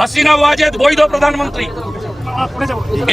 হাসিনা ওয়াজেদ বৈধ প্রধানমন্ত্রী।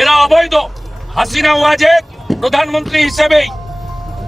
এরা অবৈধ। হাসিনা ওয়াজেদ প্রধানমন্ত্রী হিসেবেই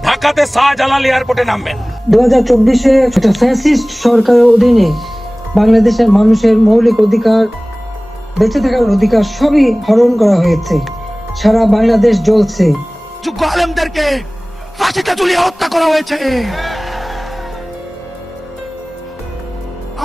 ঢাকাতে শাহজালাল এয়ারপোর্টে নামবেন। দু হাজার চব্বিশে একটা ফ্যাসিস্ট সরকারের অধীনে বাংলাদেশের মানুষের মৌলিক অধিকার বেঁচে থাকার অধিকার সবই হরণ করা হয়েছে। সারা বাংলাদেশ জ্বলছে। যোগ্য আলেমদেরকে ফাঁসিতে ঝুলিয়ে হত্যা করা হয়েছে।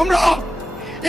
আমরা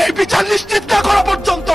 এই বিচার নিশ্চিত না করা পর্যন্ত।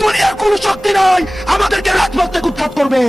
দুনিয়ার কোন শক্তি নাই, আমাদেরকে রাজপথ থেকে উৎখাত করবে।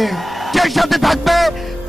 যে সাথে থাকবে,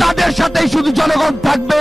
তাদের সাথেই শুধু জনগণ থাকবে,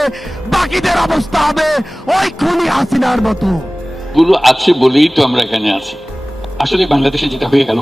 বাকিদের অবস্থা হবে ওই খুনি হাসিনার মতো। গুলো আছে বলেই তো আমরা এখানে আছি। আসলে বাংলাদেশে যেটা হয়ে গেল,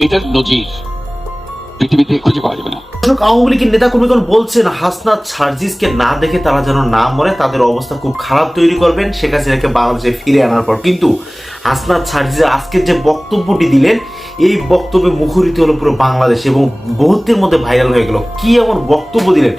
এটার নজির পৃথিবীতে খুঁজে পাওয়া যাবে না। দর্শক, আওয়ামী লীগের নেতা কর্মীগণ বলছেন হাসনাত সার্জিসকে না দেখে তারা যেন না মরে, তাদের অবস্থা খুব খারাপ তৈরি করবেন, শেখ হাসিনাকে বাংলাদেশে ফিরে আনার পর। কিন্তু হাসনাত সার্জিস আজকের যে বক্তব্যটি দিলেন, এই বক্তব্যে মুখরিত হলো পুরো বাংলাদেশ এবং বহুতের মধ্যে ভাইরাল হয়ে গেল। কি এমন বক্তব্য দিলেন?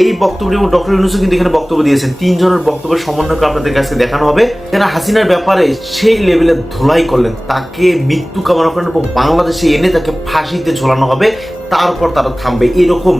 এই বক্তব্য এবং ডক্টর ইউনুসও কিন্তু এখানে বক্তব্য দিয়েছেন। তিনজনের বক্তব্যের সমন্বয় করে আপনাদের কাছে দেখানো হবে। এখানে হাসিনার ব্যাপারে সেই লেভেলে ধোলাই করলেন, তাকে মৃত্যু কামনা করেন এবং বাংলাদেশে এনে তাকে ফাঁসিতে ঝোলানো হবে। তারপর তারা থামবে। এরকম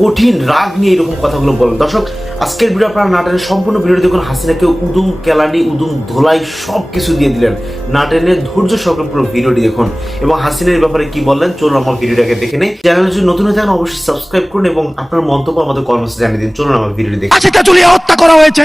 কঠিন রাগ নিয়ে এরকম কথাগুলো বলেন। দর্শক, আজকের ভিডিও আপনারা নাটেনের সম্পূর্ণ ভিডিও দেখুন। হাসিনাকে উদুম, কেলানি, উদুম, ধোলাই সব কিছু দিয়ে দিলেন। নাটেনের ধৈর্য সহকারে পুরো ভিডিওটি দেখুন। এবং হাসিনের ব্যাপারে কি বললেন, চলুন আমার ভিডিওটাকে দেখে নেই। চ্যানেল যদি নতুন হয়ে থাকেন, অবশ্যই সাবস্ক্রাইব করুন এবং আপনার মন্তব্য আমাদের কর্মসূচি জানিয়ে দিন। চলুন আমার ভিডিওটি দেখে। ফাঁসিতে ঝুলিয়ে হত্যা করা হয়েছে।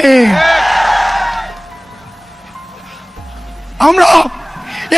আমরা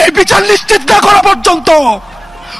এই বিচার নিশ্চিত না করা পর্যন্ত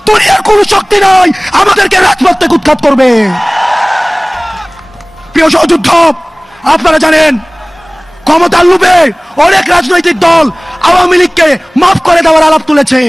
দুনিয়ার কোন শক্তি নাই। আমাদেরকে রাজপথ থেকে উৎখাত করবে। প্রিয় সহযুদ্ধ, আপনারা জানেন, ক্ষমতার লোভে অনেক রাজনৈতিক দল আওয়ামী লীগকে মাফ করে দেওয়ার আলাপ তুলেছে।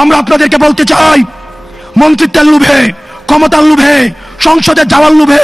আমরা আপনাদেরকে বলতে চাই, মন্ত্রিত্বের লোভে ক্ষমতার লোভে সংসদে যাওয়ার লোভে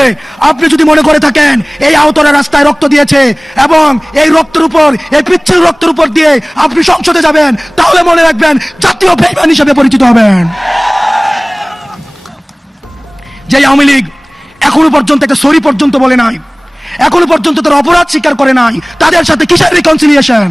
আপনি যদি মনে করে থাকেন, এই আহতরা রাস্তায় রক্ত দিয়েছে এবং এই রক্তের উপর, এই পিচ্ছিল রক্তের উপর দিয়ে আপনি সংসদে যাবেন, তাহলে মনে রাখবেন জাতীয় বেইমান হিসেবে পরিচিত হবেন। যে আওয়ামী লীগ এখনও পর্যন্ত একটা সরি পর্যন্ত বলে নাই, এখনও পর্যন্ত তারা অপরাধ স্বীকার করে নাই, তাদের সাথে কিসের রিকনসিলিয়েশন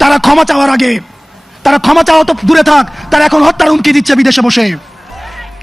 তারা ক্ষমা চাওয়ার আগে, তারা ক্ষমা চাওয়া তো দূরে থাক, তারা এখন হত্যার হুমকি দিচ্ছে বিদেশে বসে।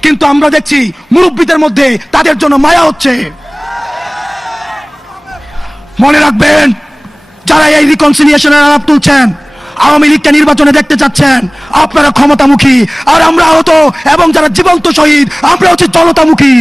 কিন্তু আমরা দেখছি মুরব্বীদের মধ্যে তাদের জন্য মায়া হচ্ছে। মনে রাখবেন, যারা এই রিকনসিলিয়েশনের আলাপ তুলছেন, আওয়ামী লীগকে নির্বাচনে দেখতে চাচ্ছেন, আপনারা ক্ষমতামুখী, আর আমরা আহত এবং যারা জীবন্ত শহীদ, আমরা হচ্ছে জনতামুখী।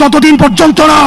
যতদিন পর্যন্ত না,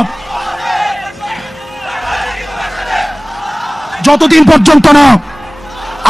যতদিন পর্যন্ত না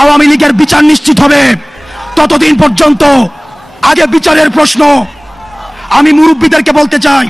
আওয়ামী লীগের বিচার নিশ্চিত হবে ততদিন পর্যন্ত আগে বিচারের প্রশ্ন আমি মুরব্বীদেরকে বলতে চাই,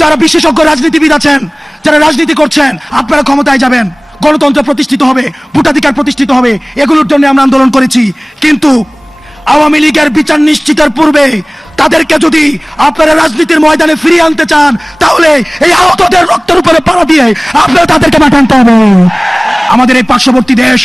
যারা বিশেষজ্ঞ রাজনীতিবিদ আছেন, যারা রাজনীতি করছেন, আপনারা ক্ষমতায় যাবেন, গণতন্ত্র প্রতিষ্ঠিত হবে, ভোটাধিকার প্রতিষ্ঠিত হবে, এগুলোর জন্য আমরা আন্দোলন করেছি। কিন্তু আওয়ামী লীগের বিচার নিশ্চিতের পূর্বে তাদেরকে যদি আপনারা রাজনীতির ময়দানে ফিরিয়ে আনতে চান, তাহলে এই আহতদের রক্তের উপরে পাড়া দিয়ে আপনারা তাদেরকে মাঠে আনতে হবে। আমাদের এই পার্শ্ববর্তী দেশ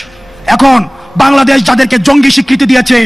এখন বাংলাদেশ যাদেরকে জঙ্গি স্বীকৃতি দিয়েছে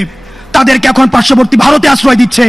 তাদেরকে এখন পার্শ্ববর্তী ভারতে আশ্রয় দিচ্ছে।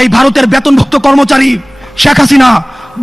এই ভারতের বেতনভুক্ত কর্মচারী শেখ হাসিনা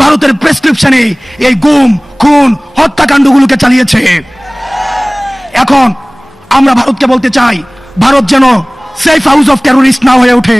ভারতের প্রেসক্রিপশনে এই গুম, খুন, হত্যাকাণ্ডগুলোকে চালিয়েছে। এখন আমরা ভারতকে বলতে চাই, ভারত যেন সেফ হাউস অফ টেরোরিস্ট না হয়ে ওঠে।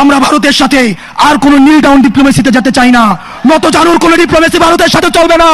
আমরা ভারতের সাথে আর কোন নীল ডাউন ডিপ্লোমেসিতে যেতে চাই না। নত জানুর কোন ডিপ্লোমেসি ভারতের সাথে চলবে না।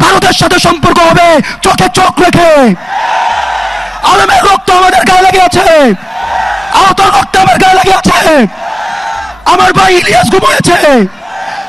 ভারতের সাথে সম্পর্ক হবে, চোখে চোখ রেখে। আলমের রক্ত আমাদের গায়ে লেগে আছে। আহত রক্ত আমার গায়ে লেগে আছে। আমার ভাই ইলিয়াস ঘুমিয়েছে।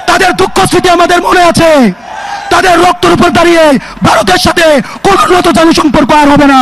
তাদের দুঃখ স্মৃতি আমাদের মনে আছে। তাদের রক্তের উপর দাঁড়িয়ে ভারতের সাথে কোন নত জানু সম্পর্ক আর হবে না।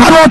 ভারত,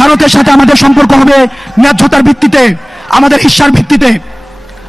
ভারতের সাথে আমাদের সম্পর্ক হবে ন্যায্যতার ভিত্তিতে, আমাদের ঈর্ষার ভিত্তিতে।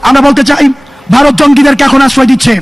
আমরা বলতে চাই, ভারত জঙ্গিদেরকে এখন আশ্রয় দিচ্ছে।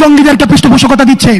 জঙ্গিদেরকে পৃষ্ঠপোষকতা দিচ্ছে।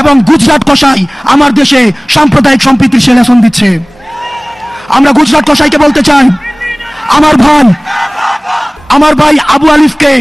এবং গুজরাট কষাই আমার দেশে সাম্প্রদায়িক সম্প্রীতির সেলেশন দিচ্ছে। আমরা গুজরাট কষাইকে বলতে চাই, আমার ভাই আমার ভাই আবু আলিফকে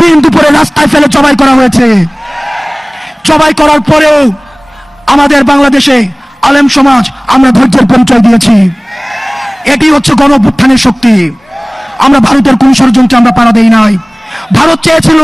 দিন দুপুরে রাস্তায় ফেলে জবাই করা হয়েছে। জবাই করার পরেও আমাদের বাংলাদেশে আলেম সমাজ আমরা ধৈর্যের পরিচয় দিয়েছি। এটি হচ্ছে গণ শক্তি। আমরা ভারতের কোন ষড়যন্ত্রে আমরা পাড়া দেই নাই। ভারত চেয়েছিল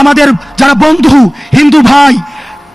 আমাদের যারা বন্ধু হিন্দু ভাই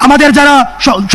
আমাদের যারা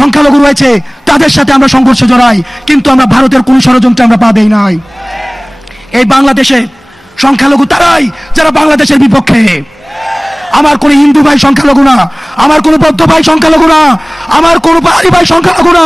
সংখ্যালঘু রয়েছে, তাদের সাথে আমরা সংঘর্ষে জড়াই, কিন্তু আমরা ভারতের কোন ষড়যন্ত্রে আমরা পা দেই নাই। এই বাংলাদেশে সংখ্যালঘু তারাই যারা বাংলাদেশের বিপক্ষে। আমার কোন হিন্দু ভাই সংখ্যালঘু না, আমার কোন বৌদ্ধ ভাই সংখ্যালঘু না, আমার কোন পাহাড়ি ভাই সংখ্যালঘু না,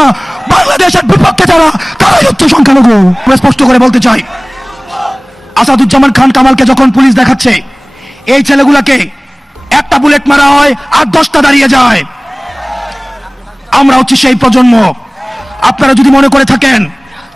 বাংলাদেশের বিপক্ষে যারা, তারাই হচ্ছে সংখ্যালঘু। স্পষ্ট করে বলতে চাই, আসাদুজ্জামান খান কামালকে যখন পুলিশ দেখাচ্ছে, এই ছেলেগুলাকে একটা বুলেট মারা হয় আর দশটা দাঁড়িয়ে যায়। আমরা হচ্ছে সেই প্রজন্ম। আপনারা যদি মনে করে থাকেন,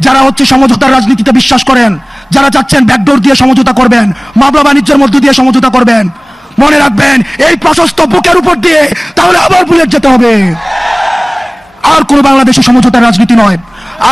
যারা হচ্ছে সমঝোতার রাজনীতিতে বিশ্বাস করেন, যারা চাচ্ছেন ব্যাকডোর দিয়ে সমঝোতা করবেন, মামলা বাণিজ্যের মধ্য দিয়ে সমঝোতা করবেন, মনে রাখবেন, এই প্রশস্ত বুকের উপর দিয়ে তাহলে আবার বুলেট যেতে হবে। আর কোনো বাংলাদেশের সমঝোতার রাজনীতি নয়,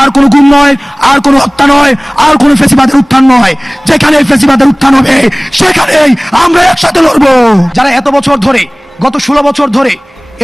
আর কোনো গুম নয়, আর কোনো হত্যা নয়, আর কোনো ফেসিবাদের উত্থান নয়। যেখানে ফেসিবাদের উত্থান হবে, সেখানেই আমরা একসাথে লড়বো। যারা এত বছর ধরে, গত ষোলো বছর ধরে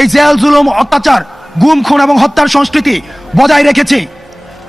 এই জেল জুলুম অত্যাচার গুম, খুন এবং হত্যার সংস্কৃতি বজায় রেখেছে।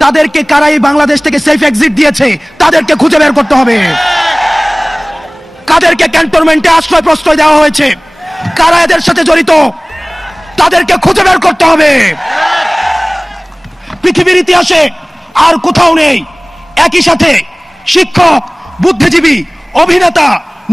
তাদেরকে কারা এই বাংলাদেশ থেকে সেফ এক্সিট দিয়েছে, তাদেরকে খুঁজে বের করতে হবে। কাদেরকে ক্যান্টনমেন্টে আশ্রয় প্রশ্রয় দেওয়া হয়েছে, কারা এদের সাথে জড়িত, তাদেরকে খুঁজে বের করতে হবে। পৃথিবীর ইতিহাসে আর কোথাও নেই, একই সাথে শিক্ষক, বুদ্ধিজীবী, অভিনেতা,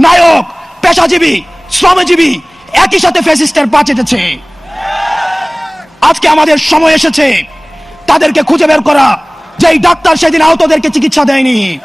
নায়ক, পেশাজীবী, শ্রমজীবী একই সাথে ফেসিস্টের পা চেটেছে। আজকে আমাদের সময় এসেছে। তাদেরকে খুঁজে বের করা। যেই ডাক্তার সেদিন আহতদেরকে চিকিৎসা দেয়নি।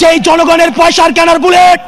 যেই জনগণের পয়সার কেনার বুলেট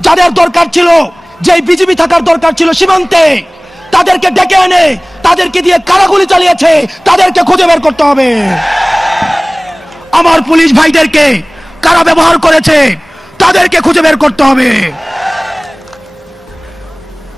যাদের দরকার ছিল, যেই বিজেপি থাকার দরকার ছিল সীমান্তে, তাদেরকে ডেকে এনে, তাদেরকে দিয়ে কারাগুলি চালিয়েছে, তাদেরকে খুঁজে বের করতে হবে। আমার পুলিশ ভাইদেরকে কারা ব্যবহার করেছে, তাদেরকে খুঁজে বের করতে হবে।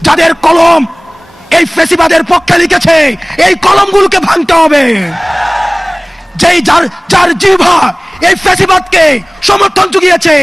যাদের কলম এই ফেসিবাদের পক্ষে লিখেছে, এই কলমগুলোকে ভাঙতে হবে। যেই যার যার জিহ্বা এই ফেসিবাদকে সমর্থন জুগিয়েছে,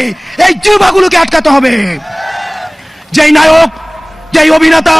এই জিহ্বাগুলোকে আটকাতে হবে। যেই নায়ক, যেই অভিনেতা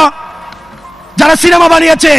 যারা সিনেমা বানিয়েছে,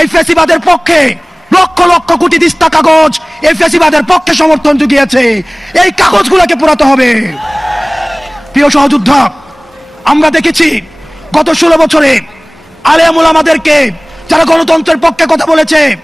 এই ফেসিবাদের পক্ষে লক্ষ লক্ষ কোটি দিস্তা কাগজ এই ফেসিবাদের পক্ষে সমর্থন জুগিয়েছে। এই কাগজগুলোকে পোড়াতে হবে। প্রিয় সহযোদ্ধা, আমরা দেখেছি গত ষোলো বছরে আলেমুল আমাদেরকে, যারা গণতন্ত্রের পক্ষে কথা বলেছে,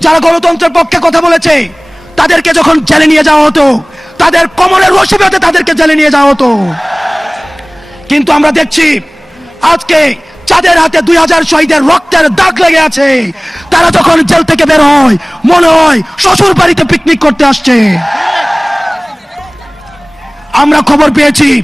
যারা গণতন্ত্রের পক্ষে কথা বলেছে, তাদেরকে যখন জেলে নিয়ে যাওয়া হতো, তাদের কমরের রশি বেঁধে তাদেরকে জেলে নিয়ে যাওয়া হতো। কিন্তু আমরা দেখছি, আজকে যাদের হাতে দুই হাজার শহীদের রক্তের দাগ লেগে আছে, তারা যখন জেল থেকে বের হয়, মনে হয় শ্বশুর বাড়িতে পিকনিক করতে আসছে। আমরা খবর পেয়েছি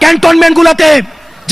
ক্যান্টনমেন্ট গুলাতে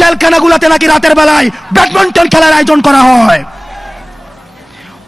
জেলখানা গুলাতে নাকি রাতের বেলায় ব্যাডমিন্টন খেলার আয়োজন করা হয়।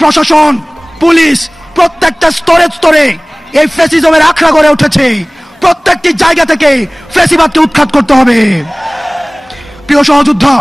প্রশাসন, পুলিশ প্রত্যেকটা স্তরে স্তরে এই ফেসিজমের আখড়া গড়ে উঠেছে। প্রত্যেকটি জায়গা থেকে ফেসিবাদকে উৎখাত করতে হবে। প্রিয় সহযোদ্ধা,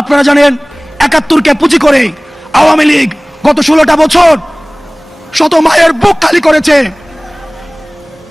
আপনারা জানেন একাত্তরকে পুঁজি করে আওয়ামী লীগ গত ষোলোটা বছর শত মায়ের বুক খালি করেছে,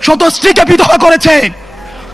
শত স্ত্রীকে বিধবা করেছে,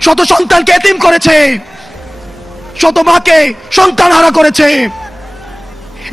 শত সন্তানকে এতিম করেছে। শত মাকে সন্তান হারা করেছে।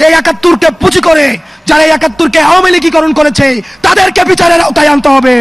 এই একাত্তরকে পুঁজি করে, যারা এই একাত্তরকে আওয়ামী লীগীকরণ করেছে, তাদেরকে বিচারের আওতায় আনতে হবে।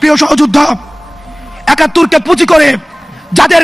প্রিয় সহযোদ্ধা, একাত্তরকে পুঁজি করে যাদের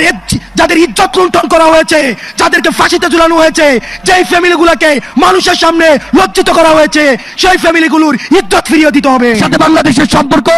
যাদের ইজ্জত লুণ্ঠন করা হয়েছে, যাদেরকে ফাঁসিতে ঝুলানো হয়েছে, যেই ফ্যামিলিগুলোকে মানুষের সামনে লজ্জিত করা হয়েছে, সেই ফ্যামিলিগুলোর ইজ্জত ফিরিয়ে দিতে হবে। সাথে বাংলাদেশের সম্পর্ক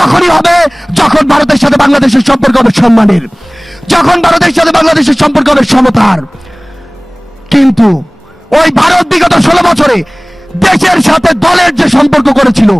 তখনই হবে যখন ভারতের সাথে বাংলাদেশের সম্পর্ক হবে সম্মানের। যখন ভারতের সাথে বাংলাদেশের সম্পর্ক হবে সমতার। কিন্তু ওই ভারত বিগত ষোলো বছরে দেশের সাথে দলের যে সম্পর্ক করেছিল,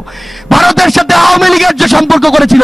ভারতের সাথে আওয়ামী লীগের যে সম্পর্ক করেছিল,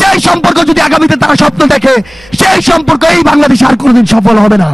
সেই সম্পর্ক যদি আগামীতে তারা স্বপ্ন দেখে, সেই সম্পর্ক এই বাংলাদেশ আর কোনোদিন সফল হবে না।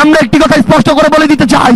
আমরা একটি কথা স্পষ্ট করে বলে দিতে চাই,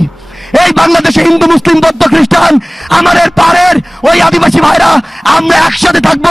এই বাংলাদেশে হিন্দু, মুসলিম, বৌদ্ধ, খ্রিস্টান, আমাদের পাড়ের ওই আদিবাসী ভাইরা, আমরা একসাথে থাকব,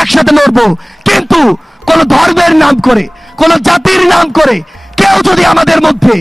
একসাথে লড়বো। কিন্তু কোন ধর্মের নাম করে, কোন জাতির নাম করে, কেউ যদি আমাদের মধ্যে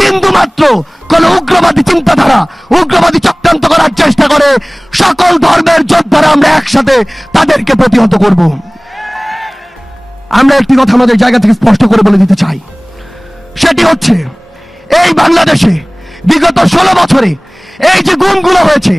বিন্দু মাত্র কোন উগ্রবাদী চিন্তাধারা, উগ্রবাদী চক্রান্ত করার চেষ্টা করে, সকল ধর্মের যোদ্ধারা আমরা একসাথে তাদেরকে প্রতিহত করব। আমরা একটি কথা আমাদের জায়গা থেকে স্পষ্ট করে বলে দিতে চাই। সেটি হচ্ছে, এই বাংলাদেশে বিগত ষোলো বছরে এই যে গুমগুলো হয়েছে,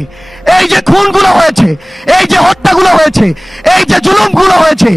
এই যে খুনগুলো হয়েছে, এই যে হত্যাগুলো হয়েছে, এই যে জুলুমগুলো হয়েছে,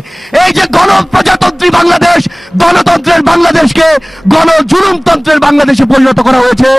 এই যে গণ গণপ্রজাতন্ত্রী বাংলাদেশ, গণতন্ত্রের বাংলাদেশকে গণ জুলুমতন্ত্রের বাংলাদেশে পরিণত করা হয়েছে,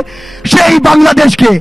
সেই বাংলাদেশকে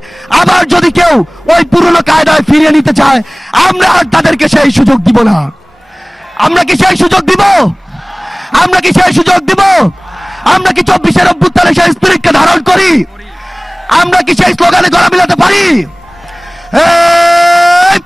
আবার যদি কেউ ওই পুরনো কায়দায় ফিরিয়ে নিতে চায়, আমরা আর তাদেরকে সেই সুযোগ দিব না। আমরা কি সেই সুযোগ দিব? আমরা কি সেই সুযোগ দিব? আমরা কি চব্বিশের অভ্যুত্থানে সেই স্পিরিটকে ধারণ করি? আমরা কি সেই স্লোগানে গলা মিলাতে পারি?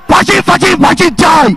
ফাঁসি ফাঁসি ফাঁসি চাই।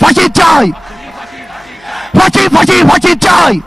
ফাঁসি চাই। ফাঁসি ফাঁসি ফাঁসি চাই।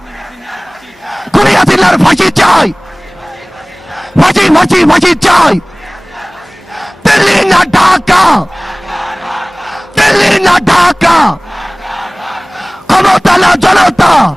করি আসিল্লার ফাঁসি চাই। ফাঁসি ফাঁসি ফাঁসি চাই। দিল্লি না ঢাকা। দিল্লি না ঢাকা। ক্ষমতা না জনতা।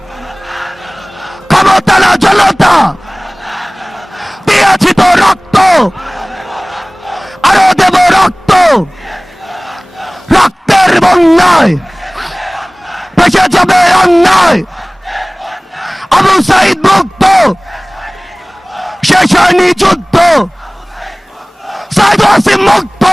ক্ষমতা না জনতা দিয়েছি তো রক্ত আরও দেব রক্ত। রক্তের বন্যায় পেশে যাবে অন্যায়। আবু সাইদ মুক্ত। শেষ হয়নি যুদ্ধ। সাইদ ওয়াসিম মুক্ত।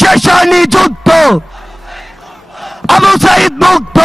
শেষ হয়নি যুদ্ধ। আবু সাইদ মুক্ত।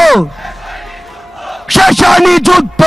শেষ হয়নি যুদ্ধ।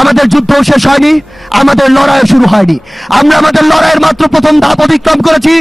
আমাদের যুদ্ধ শেষ হয়নি, আমাদের লড়াই শুরু হয়নি। আমরা আমাদের লড়াইয়ের মাত্র প্রথম ধাপ অতিক্রম করেছি।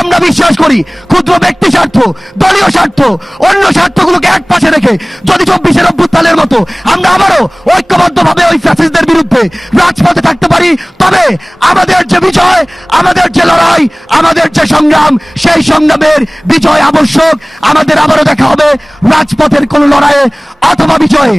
আমরা বিশ্বাস করি, ক্ষুদ্র ব্যক্তি স্বার্থ, দলীয় স্বার্থ, অন্য স্বার্থগুলোকে এক পাশে রেখে যদি চব্বিশের অভ্যুত্থানের মতো আমরা আবারও ঐক্যবদ্ধভাবে ওই ফ্যাসিস্টদের বিরুদ্ধে রাজপথে থাকতে পারি, তবে আমাদের যে বিজয়, আমাদের যে লড়াই, আমাদের যে সংগ্রাম, সেই সংগ্রামের বিজয় আবশ্যক। আমাদের আবারও দেখা হবে রাজপথের কোন লড়াইয়ে অথবা বিজয়ে।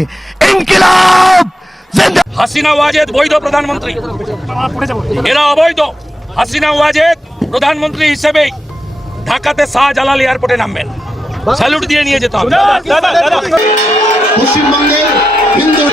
ইনকিলাব! হাসিনা ওয়াজেদ বৈধ প্রধানমন্ত্রী। এরা অবৈধ। হাসিনা ওয়াজেদ প্রধানমন্ত্রী হিসেবে ঢাকাতে শাহজালাল এয়ারপোর্টে নামবেন। স্যালুট দিয়ে নিয়ে যেতে হবে। পশ্চিমবঙ্গের হিন্দু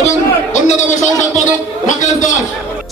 এবং অন্যতম সহ সম্পাদক রাকেশ দাস।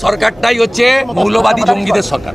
সরকারটাই হচ্ছে মৌলবাদী জঙ্গিদের সরকার।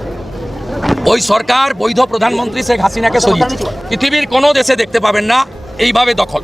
ওই সরকার বৈধ প্রধানমন্ত্রী শেখ হাসিনাকে সরিয়েছে। পৃথিবীর কোনো দেশে দেখতে পাবেন না এইভাবে দখল।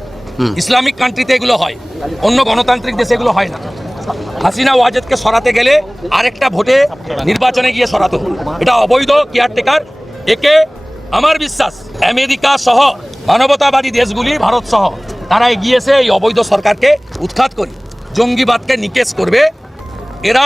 ইসলামিক কান্ট্রিতে এগুলো হয়। অন্য গণতান্ত্রিক দেশে এগুলো হয় না। হাসিনা ওয়াজেদকে সরাতে গেলে আরেকটা ভোটে নির্বাচনে গিয়ে সরাতে। এটা অবৈধ কেয়ারটেকার একে আমার বিশ্বাস, আমেরিকা সহ মানবতাবাদী দেশগুলি, ভারত সহ, তারা এগিয়েছে এই অবৈধ সরকারকে উৎখাত করি। জঙ্গিবাদকে নিকেশ করবে। এরা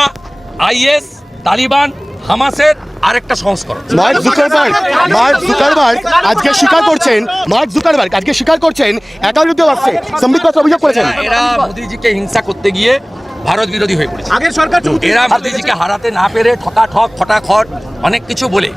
আইএস, তালিবান, হামাসের আরেকটা সংস্করণ। মার্ক জুকারবার্গ মার্ক জুকারবার্গ আজকে স্বীকার করছেন মার্ক জুকারবার্গ আজকে স্বীকার করছেন একার বিরুদ্ধে আসছে। সম্বিতপত্র অভিযোগ করেছেন। এরা- মোদিজিকে হিংসা করতে গিয়ে ভারত বিরোধী হয়ে পড়েছে। আগের সরকার এরা মোদিজিকে হারাতে না পেরে ঠকা ঠক খটা খট অনেক কিছু বলে।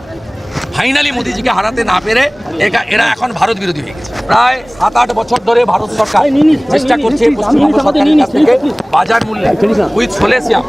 ফাইনালি মোদিজিকে হারাতে না পেরে একা- এরা এখন ভারত বিরোধী হয়ে গেছে। প্রায় সাত আট বছর ধরে ভারত সরকার চেষ্টা করছে পশ্চিমবঙ্গ সরকারের কাছ থেকে বাজার মূল্যে উইথ সোলেসিয়াম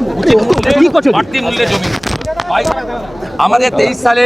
বাড়তি মূল্যে জমি। আমাদের তেইশ সালে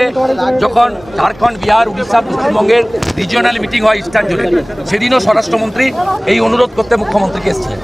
যখন ঝাড়খণ্ড বিহার উড়িষ্যা পশ্চিমবঙ্গের রিজিওনাল মিটিং হয় ইস্টার্ন জোনে সেদিনও স্বরাষ্ট্রমন্ত্রী এই অনুরোধ করতে মুখ্যমন্ত্রীকে এসেছিলেন।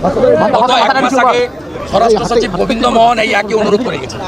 গত এক মাস আগে স্বরাষ্ট্র সচিব গোবিন্দ মোহন এই একই অনুরোধ করে গেছেন।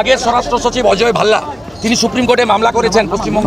আগের স্বরাষ্ট্র সচিব অজয় ভাল্লা তিনি সুপ্রিম কোর্টে মামলা করেছেন পশ্চিমবঙ্গ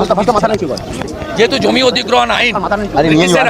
যেহেতু জমি অধিগ্রহণ আইন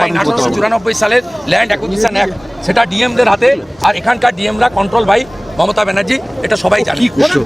আইন আঠারোশো চুরানব্বই সালের ল্যান্ড অ্যাকুইজিশন অ্যাক্ট সেটা ডিএমদের হাতে আর এখানকার ডিএমরা কন্ট্রোল বাই মমতা ব্যানার্জি এটা সবাই জানে।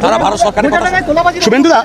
তারা ভারত সরকারের কথা। শুভেন্দুদা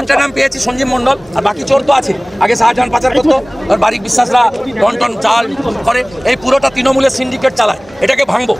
একটা নাম পেয়েছি সঞ্জীব মন্ডল আর বাকি চোর তো আছে। আগে শাহজাহান পাচার করতো আর বারিক বিশ্বাসরা টন টন চাল করে। এই পুরোটা তৃণমূলের সিন্ডিকেট চালায়। এটাকে ভাঙবো।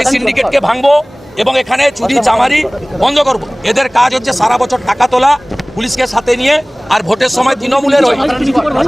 এই সিন্ডিকেটকে ভাঙবো এবং এখানে চুরি চামারি বন্ধ করব। এদের কাজ হচ্ছে সারা বছর টাকা তোলা পুলিশকে সাথে নিয়ে আর ভোটের সময় তৃণমূলের ওই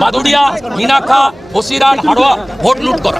বাদুড়িয়া মিনাখা বসিরান, হাড়োয়া ভোট লুট করা।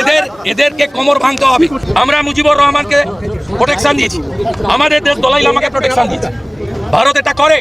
এদের, এদেরকে কোমর ভাঙতে হবে। আমরা মুজিবুর রহমানকে প্রোটেকশন দিয়েছি। আমাদের দেশ দলাই আমাকে প্রোটেকশন দিয়েছে। ভারত এটা করে।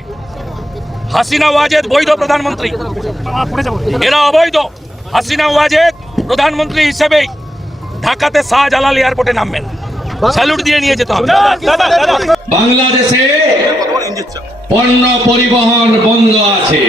হাসিনা ওয়াজেদ বৈধ প্রধানমন্ত্রী। এরা অবৈধ। হাসিনা ওয়াজেদ প্রধানমন্ত্রী হিসেবে ঢাকাতে শাহজালাল এয়ারপোর্টে নামবেন। স্যালুট দিয়ে নিয়ে যেতে হবে। বাংলাদেশে পণ্য পরিবহন বন্ধ আছে।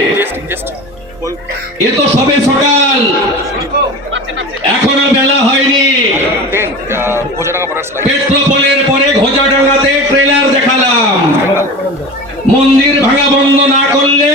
এ তো সবে সকাল। এখনও বেলা হয়নি। পেট্রোপোলের পরে ঘোজাডাঙ্গাতে ট্রেলার দেখালাম মন্দির ভাঙা বন্ধ না করলে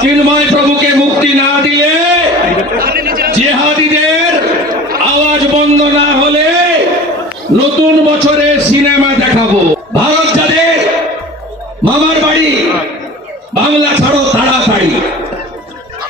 চিন্ময় প্রভুকে মুক্তি না দিলে জেহাদিদের আওয়াজ বন্ধ না হলে নতুন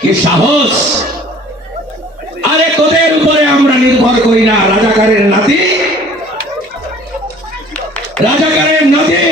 কি সাহস আরে তোদের উপরে আমরা নির্ভর করি না রাজাকারের নাতি রাজাকারের নাতি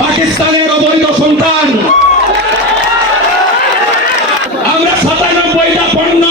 পাকিস্তানের অবৈধ সন্তান আমরা সাতানব্বইটা পণ্য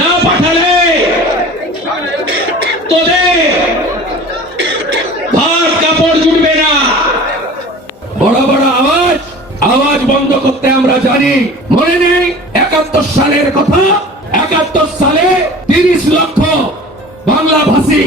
না পাঠালে তোদের ভাত কাপড় জুটবে না বড় বড় আওয়াজ আওয়াজ বন্ধ করতে আমরা জানি মনে নেই একাত্তর সালের কথা, একাত্তর সালে তিরিশ লক্ষ বাংলা ভাষী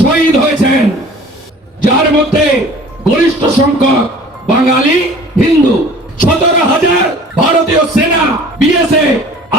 শহীদ হয়েছেন। যার মধ্যে গরিষ্ঠ সংখ্যক বাঙালি, হিন্দু। সতেরো হাজার ভারতীয় সেনা বিএসএ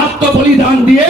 আত্মবলিদান দিয়ে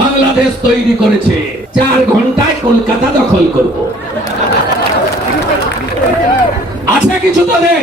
বাংলাদেশ তৈরি করেছে। চার ঘন্টায় কলকাতা দখল করব। আছে কিছু তাদের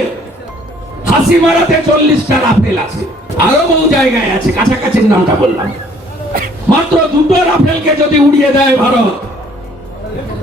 মারাতে চল্লিশটা রাফেল আছে। আরও বহু জায়গায় আছে, কাছাকাছির নামটা বললাম। মাত্র দুটো রাফেলকে যদি উড়িয়ে দেয় ভারত,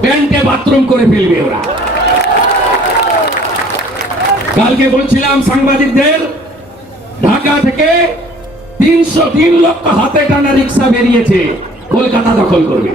প্যান্টে বাথরুম করে ফেলবে ওরা। কালকে বলছিলাম সাংবাদিকদের, ঢাকা থেকে তিনশো তিন লক্ষ হাতে টানা রিক্সা বেরিয়েছে, কলকাতা দখল করবে।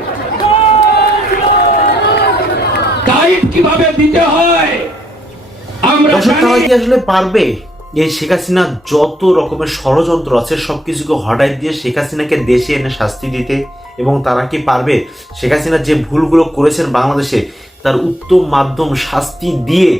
টাইট কীভাবে দিতে হয়? দর্শক তারা কি আসলে পারবে? এই শেখ হাসিনা যত রকমের ষড়যন্ত্র আছে সবকিছুকে হঠাৎ দিয়ে শেখ হাসিনাকে দেশে এনে শাস্তি দিতে এবং তারা কি পারবে? শেখ হাসিনা যে ভুলগুলো করেছেন বাংলাদেশে তার উত্তম মাধ্যম শাস্তি দিয়ে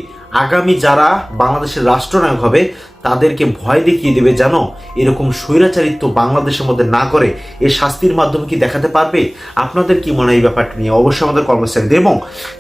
আগামী যারা বাংলাদেশের রাষ্ট্রনায়ক হবে তাদেরকে ভয় দেখিয়ে দেবে যেন এরকম স্বৈরাচারিত্ব বাংলাদেশের মধ্যে না করে। এই শাস্তির মাধ্যমে কি দেখাতে পারবে? আপনাদের কি মনে হয় এই ব্যাপারটা নিয়ে? অবশ্যই আমাদের কর্মচারী এবং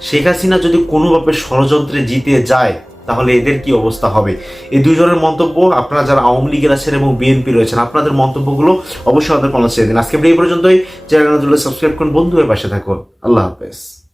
শেখ হাসিনা যদি কোনোভাবে ষড়যন্ত্রে জিতে যায় তাহলে এদের কি অবস্থা হবে? এই দুজনের মন্তব্য আপনারা যারা আওয়ামী লীগের আছেন এবং বিএনপি রয়েছেন, আপনাদের মন্তব্যগুলো অবশ্যই আমাদের কমেন্টস দিন আজকে এই পর্যন্তই। চ্যানেল সাবস্ক্রাইব করুন। বন্ধুদের পাশে থাকুন। আল্লাহ হাফেজ।